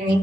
Okay.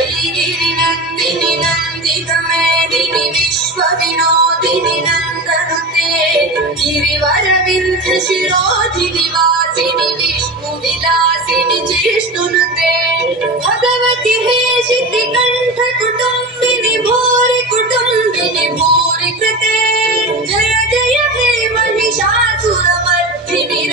Nandini Nandini मे विश्वविनोदिनि नन्दनुते दिनिनन्दन ते गिरिवरविन्धशिरोधिनिवादिनि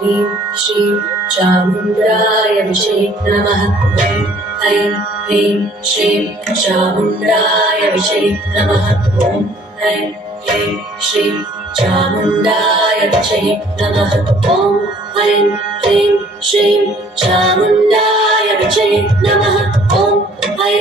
ह्रीं श्रीं चामुण्डाय विषे नमः ॐ ऐं ह्रीं श्रीं चामुण्डाय विषे नमः ॐ ऐं ह्रीं श्रीं चामुण्डाय विषे नमः ॐ ऐं ह्रीं श्रीं चामुण्डाय विषे नमः ॐ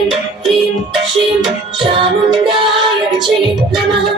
ऐं ह्रीं श्रीं चामुण्डाय विषे नमः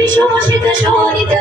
समरविशोषित शोणित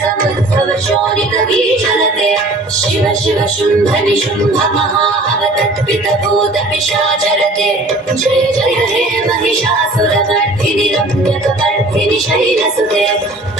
समुद्भव शोणित बीजलते शिव शिव शुम्भ निशुम्भ महाहव तत्पित भूत पिशाचरते जय जय हे महिषासुरमर्दिनि रम्यकपर्दिनि शैलसुते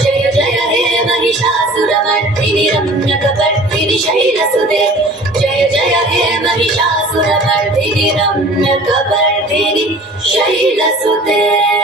जय जय हे महिषासुरमर्दिनि रम्यकपर्दिनि शैलसुते जय जय हे महिषासुरमर्दिनि रम्यकपर्दिनि शैलसुते